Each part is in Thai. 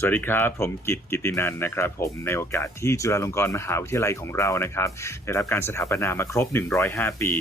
สวัสดีครับ ผมกิตกิตินันท์นะครับ ผมในโอกาสที่จุฬาลงกรณ์มหาวิทยาลัยของเรานะครับได้รับการสถาปนามาครบ 105 ปี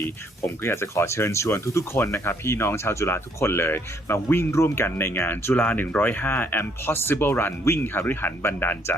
ผมก็อยากจะขอเชิญชวนทุกๆ คนนะครับ พี่น้องชาวจุฬาทุกคนเลย มาวิ่งร่วมกันในงานจุฬา105 Impossible Run วิ่งหฤหันบันดาลใจ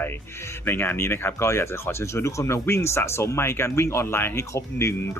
ในงานนี้นะครับก็อยากจะขอเชิญชวนทุกคนมาวิ่งสะสมไมล์การวิ่งออนไลน์ให้ครบ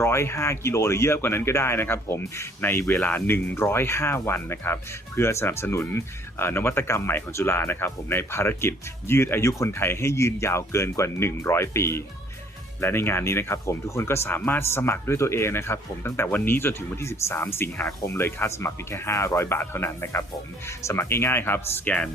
105 กิโลหรือเยอะกว่านั้นก็ได้นะครับ ผมในเวลา 105 วันนะครับเพื่อสนับสนุนนวัตกรรมใหม่ของจุฬานะครับ ผมในภารกิจ ยืดอายุคนไทยให้ยืนยาวเกินกว่า 100 ปี และในงานนี้นะครับผมทุกคนก็สามารถสมัครด้วยตัวเองนะครับผมตั้งแต่วันนี้จนถึงวันที่ 13 สิงหาคมเลยค่าสมัครเพียงแค่ 500 บาทเท่านั้นนะครับผมสมัครง่ายๆครับสแกน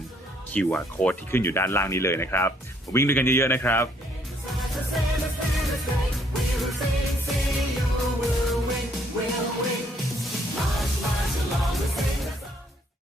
QR code ที่ขึ้นอยู่ด้านล่างนี้เลยนะครับวิ่งด้วยกันเยอะๆนะครับ